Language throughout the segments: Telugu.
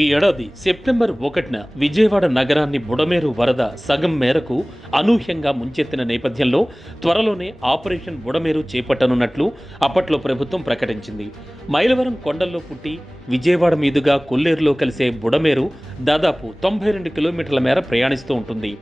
ఈ ఏడాది సెప్టెంబర్ ఒకటిన విజయవాడ నగరాన్ని బుడమేరు వరద సగం మేరకు అనూహ్యంగా ముంచెత్తిన నేపథ్యంలో త్వరలోనే ఆపరేషన్ బుడమేరు చేపట్టనున్నట్లు అప్పట్లో ప్రభుత్వం ప్రకటించింది. మైలవరం కొండల్లో పుట్టి విజయవాడ మీదుగా కొల్లేరులో కలిసే బుడమేరు దాదాపు తొంభై రెండు కిలోమీటర్ల మేర ప్రయాణిస్తూ ఉంటుంది.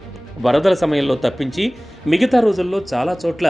వరదల సమయంలో తప్పించి మిగతా రోజుల్లో చాలా చోట్ల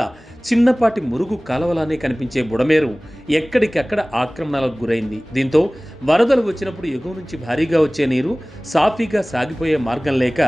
చిన్నపాటి మురుగు కాలవలానే కనిపించే బుడమేరు ఎక్కడికక్కడ ఆక్రమణలకు గురైంది. దీంతో వరదలు వచ్చినప్పుడు ఎగువ నుంచి భారీగా వచ్చే నీరు సాఫీగా సాగిపోయే మార్గం లేక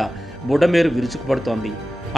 బుడమేరు విరుచుకుపడుతోంది.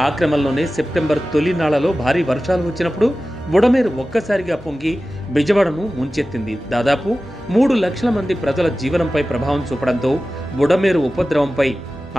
ఆక్రమణలోనే సెప్టెంబర్ తొలినాళ్ళలో భారీ వర్షాలు వచ్చినప్పుడు బుడమేరు ఒక్కసారిగా పొంగి బెజవాడను ముంచెత్తింది. దాదాపు మూడు లక్షల మంది ప్రజల జీవనంపై ప్రభావం చూపడంతో బుడమేరు ఉపద్రవంపై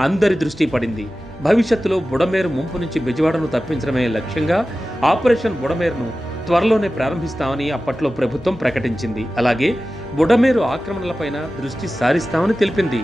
అందరి దృష్టి పడింది. భవిష్యత్తులో బుడమేరు ముంపు నుంచి బెజవాడను తప్పించడమే లక్ష్యంగా ఆపరేషన్ బుడమేరును త్వరలోనే ప్రారంభిస్తామని అప్పట్లో ప్రభుత్వం ప్రకటించింది. అలాగే బుడమేరు ఆక్రమణలపైన దృష్టి సారిస్తామని తెలిపింది.